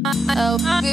Don't want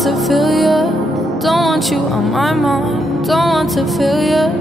to feel you, don't want you on my mind. Don't want to feel you,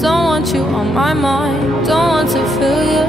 don't want you on my mind. Don't want to feel you,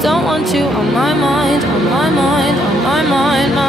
don't want you on my mind, on my mind, on my mind. My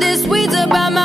this weeds about my